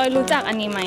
อยรู้จักอันนี้ไหม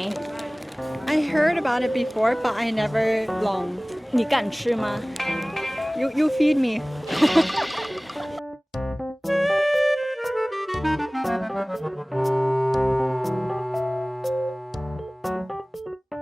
I heard about it before, but I never long. 你敢吃吗 You you feed me.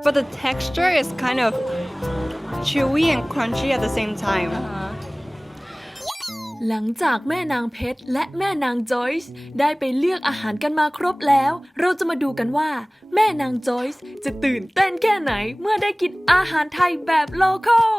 but the texture is kind of chewy and crunchy at the same time. หลังจากแม่นางเพชรและแม่นางจอยส์ได้ไปเลือกอาหารกันมาครบแล้ว เราจะมาดูกันว่า แม่นางจอยส์จะตื่นเต้นแค่ไหนเมื่อได้กินอาหารไทยแบบโลคอล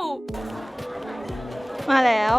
มาแล้ว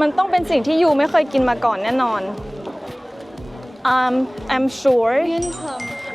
มันต้องเป็นสิ่งที่ยูไม่เคยกินมาก่อนแน่นอน um I'm sure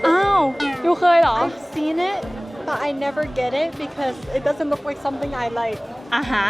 อ้าวยูเคยเหรอ I've seen it, but I never get it because it doesn't look like something I like. อ่าฮะ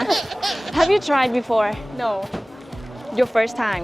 Have you tried before No. your first time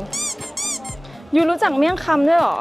ยูรู้จักเมี่ยงคำด้วยเหรอ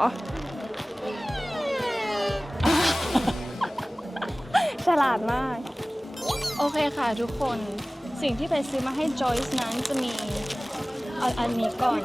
ฉลาดมาก โอเคค่ะทุกคนสิ่งที่ไปซื้อมาให้จอยส์นั้นจะมีเอาอันนี้ก่อน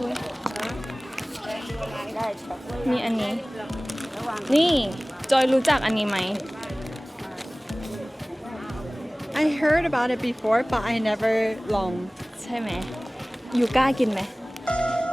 อุ๊ยมีอันนี้ นี่ จอยรู้จักอันนี้ไหม I heard about it before, but I never long. ใช่ไหมยูกล้ากินไหม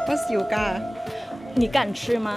What's yoga? 你敢吃吗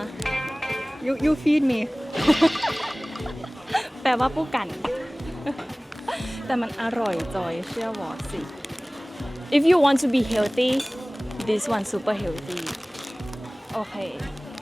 You you feed me. แปลว่าปูกัน แต่มันอร่อยจอยเชื่อวอสิ if you want to be healthy this one super healthy okay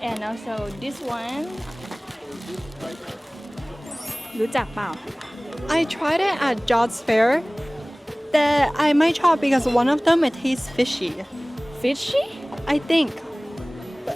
and also this one รู้จักเปล่า I tried it at Jobs Fair. That I might try because one of them it tastes fishy. fishy I think.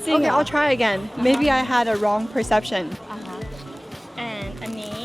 จริง Okay, เหรอ I'll try again. Maybe I had a wrong perception. อ่าฮะ and อันนี้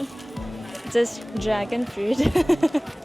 just dragon fruit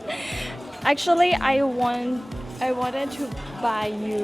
actually I want I wanted to buy you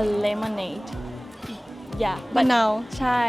a lemonade yeah But now, ใช่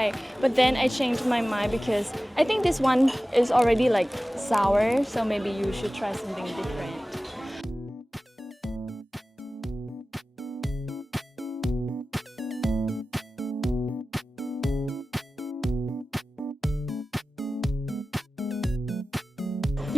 but then I changed my mind because I think this one is already like sour so maybe you should try something different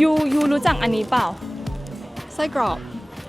you you รู้จักอันนี้เปล่า Saigrok.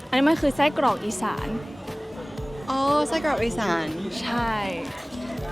อันนี้มันคือไส้กรอกอีสาน Oh, Saigrok Isan. ใช่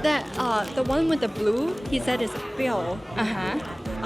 That uh, the one with the blue, he said is Bill. อ่ะฮะ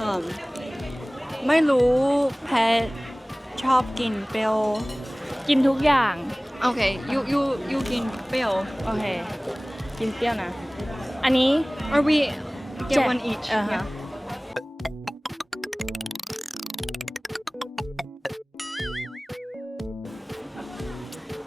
Um, ไม่รู้แพทชอบกินเปรี้ยว กินทุกอย่าง Okay, you you you กินเปรี้ยว โอเค กินเปรี้ยวนะ อันนี้ Or we get Jack. one each. Uh-huh. Yeah.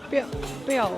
เปรี้ยวเปรี้ยว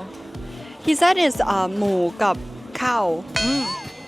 He said is อ่าหมูกับ ข้าว อืม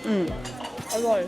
อืม อร่อย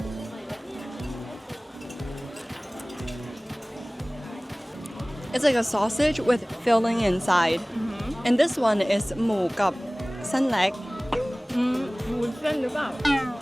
It's like a sausage with filling inside. And this one is หมูกับเส้นเล็ก อืมวุ้นเส้นหรือเปล่า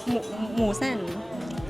หมูหมูเส้น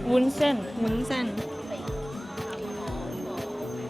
วุ้นเส้น วุ้นเส้น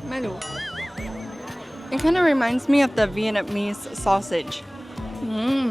ไม่รู้ It kind of reminds me of the Vietnamese sausage. อืม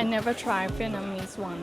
I never tried Vietnamese one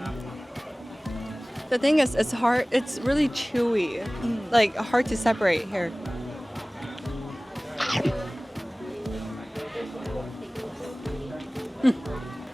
The thing is, it's hard. It's really chewy, mm. like hard to separate here. Hmm.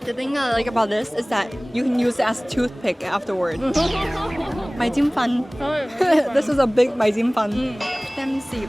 the thing I like about this is that you can use it as a toothpick afterward. My jim fan. Oh, this is a big my jim fan. Mm. Let me see.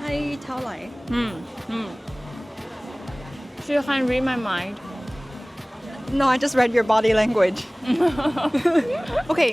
Hi, Tao Lai. Mm. Mm. She can read my mind. No, I just read your body language. okay,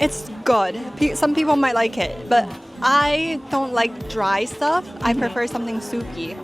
it's good. Pe- some people might like it, but I don't like dry stuff. I prefer something soupy.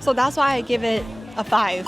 So that's why I give it a five.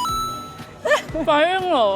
ไฟเองเหรอ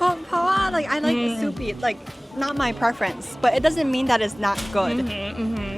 But Pawa, like I like Mm. the soupy, like not my preference, but it doesn't mean that it's not good. Mm-hmm, mm-hmm.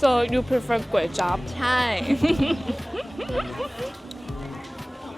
so you prefer ก๋วยจั๊บ Hi.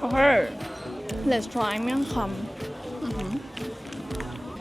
okay let's try เมี่ยงค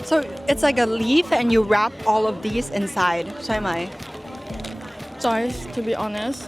So it's like a leaf, and you wrap all of these inside. Shai mai.ำ Joyce to be honest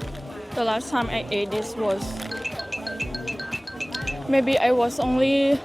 the last time I ate this was maybe I was only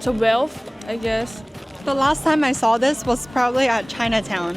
12 I guess The last time I saw this was probably at Chinatown.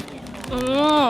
อ๋อ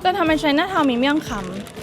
แต่ทำไมไชน่าทาวมีเมี่ยงคำ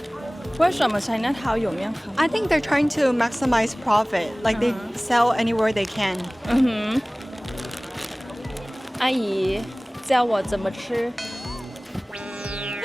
为什么ไชน่าทาว有เมี่ยงคำ I think they're trying to maximize profit. Like they sell anywhere they can. 嗯哼，阿姨教我怎么吃。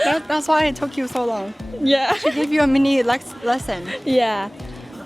That, that's why it took you so long. Yeah, She gave you a mini lex- lesson. yeah.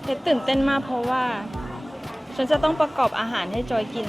เฮ็ดตื่นเต้นมากเพราะว่า ฉันจะต้องประกอบอาหารให้จอยกิน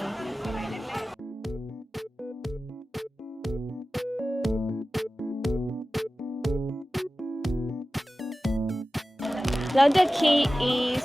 แล้ว the key is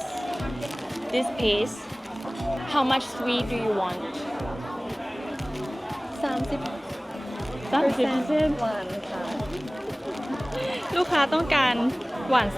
this piece how much sweet do you want 30 สามสิบเปอร์เซ็นต์ one ค่ะ ลูกค้าต้องการหวาน 30%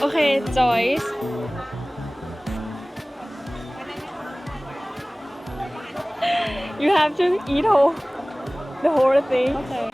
โอเค Joyce you have to eat whole the whole thing okay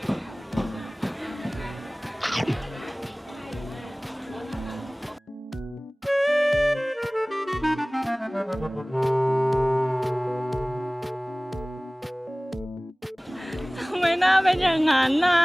ทำไมหน้าเป็นอย่างนั้นน่ะ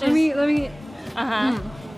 Let me let me อ่าฮะ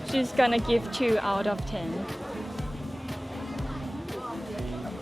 she's gonna give two out of ten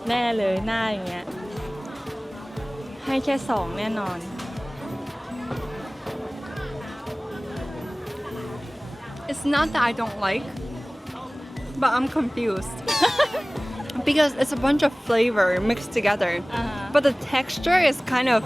แน่เลยหน้าอย่างเงี้ย ให้แค่สองแน่นอน It's not that I don't like, but I'm confused. because it's a bunch of flavor mixed together. Uh-huh. But the texture is kind of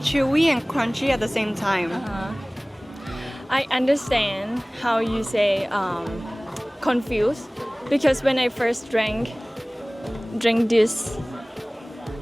chewy and crunchy at the same time. I understand how you say um, confused because when I first drank drank this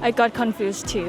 I got confused too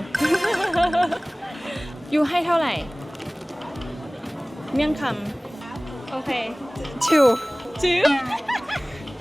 อยู่ให้เท่าไหร่ เมี่ยงคำโอเค Two. two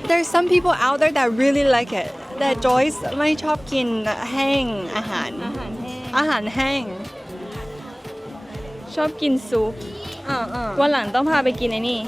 There's some people out there that really like it. That Joyce ไม่ชอบกินแห้งอาหาร อาหารแห้ง อาหารแห้ง ชอบกินซุปอ่าอ่าวันหลังต้องพาไปกินไอ้นี่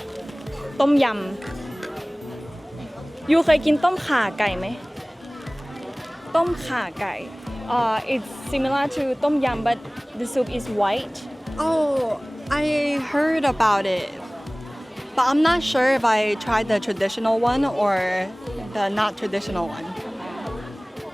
ต้มยำ ยูเคยกินต้มข่าไก่ไหม ต้มข่าไก่ uh, it's similar to ต้มยำ but the soup is white Oh, I heard about it. But I'm not sure if I tried the traditional one or the not traditional one.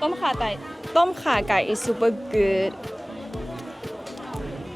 ต้มข่าไก่ ต้มข่าไก่ is super good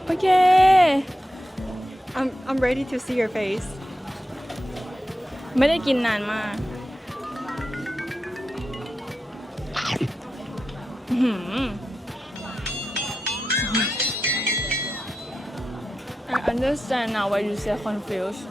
โอเค I'm, I'm ready to see your face. ไม่ได้กินนานมาก อื้อหือ I understand now why you say confused.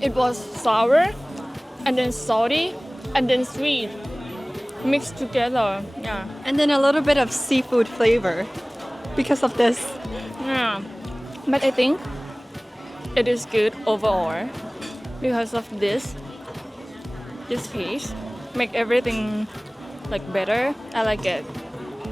It was sour, and then salty, and then sweet, mixed together. Yeah, And then a little bit of seafood flavor because of this. yeah. But I think it is good overall because of this. This piece make everything like better. I like it,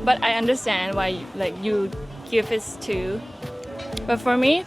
but I understand why like you give it two. But for me,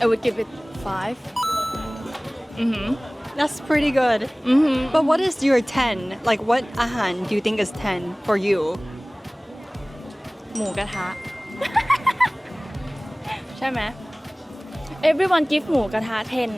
I would give it five. Mhm. That's pretty good. Mhm. But what is your 10? Like, what ahan do you think is 10 for you? หมูกระทะ ใช่ไหม Everyone give หมูกระทะ 10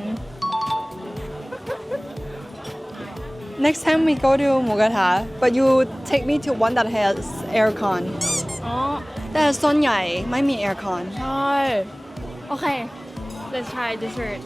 Next time we go to Mugata, but you take me to one that has aircon. อ๋อ แต่ส่วนใหญ่ไม่มี aircon ใช่ โอเค let's try dessert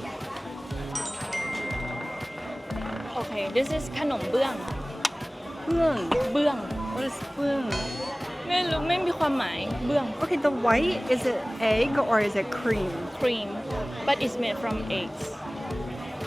โอเค this is ขนมเบื้อง เบื้อง เบื้อง What is spoon? ไม่รู้ไม่มีความหมายเบื้อง Okay, the white is it egg or is it cream? cream but it's made from eggs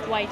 white?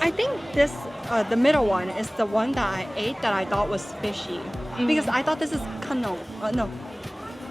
I think this, uh, the middle one, is the one that I ate that I thought was fishy. Mm. Because I thought this is kanon, uh, no,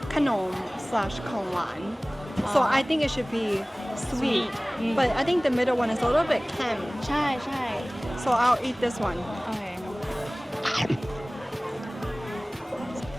kanon slash konlan. Uh, so I think it should be sweet. sweet. Mm. But I think the middle one is a little bit kem. Chai, chai. So I'll eat this one. Okay.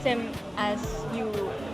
Same as you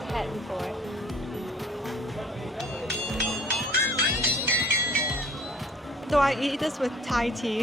had before. Do I eat this with Thai tea?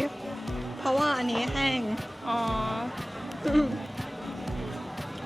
เพราะว่าอันนี้แห้ง อ๋อ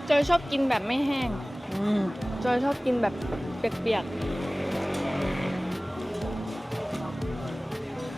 จอยชอบกินแบบไม่แห้ง จอยชอบกินแบบเปียก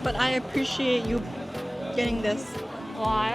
But I appreciate you getting this ๆว้าย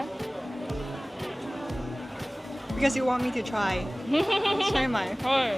because you want me to try. ใช่ไหม Hey,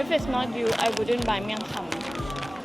if it's not you, I wouldn't buy Miang Kham.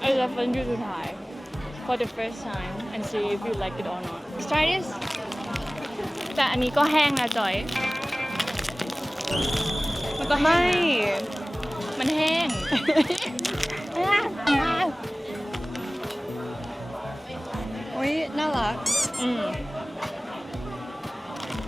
I just want you to try for the first time and see if you like it or not. Let's try this. แต่อันนี้ก็แห้งนะจอย มันก็แห้ ไม่ งนะมันแห้ง โอ้ยน่ารัก อืม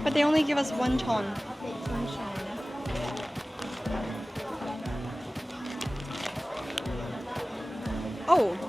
But they only give us one chon. Oh, Oh, oh. why? I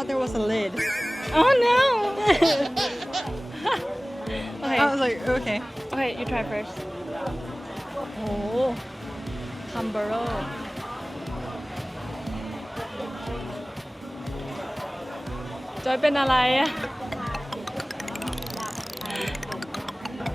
thought there was a lid. Oh no! okay, I was like, okay. okay, you try first. โอ้คัมเบอร์ จอยเป็นอะไรอะ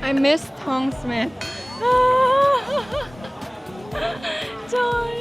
I miss Tom Smith. จอย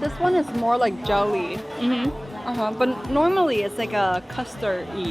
This one is more like jelly. อือหือ Uh huh. But normally it's like a custard y.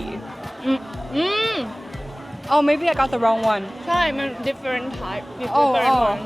อืมอืม Oh, maybe I got the wrong one. ใช่ มัน different type It's Oh, different oh. one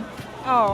Oh.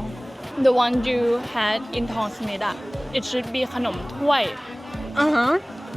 the one you had in Tom Smith อะ it should be ขนมถ้วย Uh huh.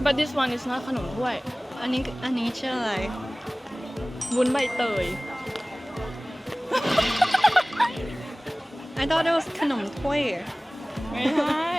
but this one is not ขนมถ้วย อันนี้อันนี้ชื่ออะไร วุ้นใบเตย I thought it was ขนมถ้วย ไม่ใช่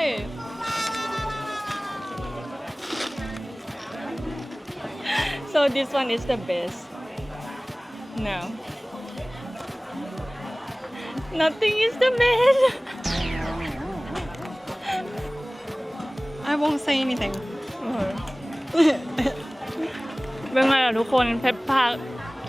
so this one is the best no nothing is the best I won't say anything. เป็นไงล่ะทุกคนเพชรพา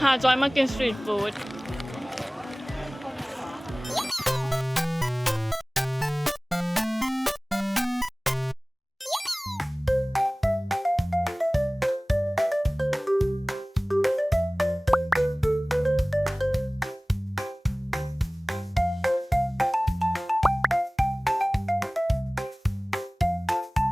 พาจอยมากินสตรีทฟู้ด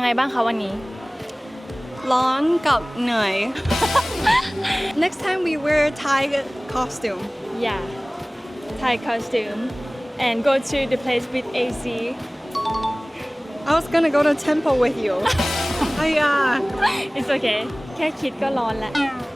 ยังไงบ้างคะวันนี้ ร้อนกับเหนื่อย Next time we wear Thai costume. Yeah Thai costume and go to the place with AC I was gonna go to temple with you. oh yeah. It's okay แค่คิดก็ร้อนแล้ว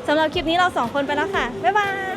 สำหรับคลิปนี้เราสองคนไปแล้วค่ะ บ๊ายบาย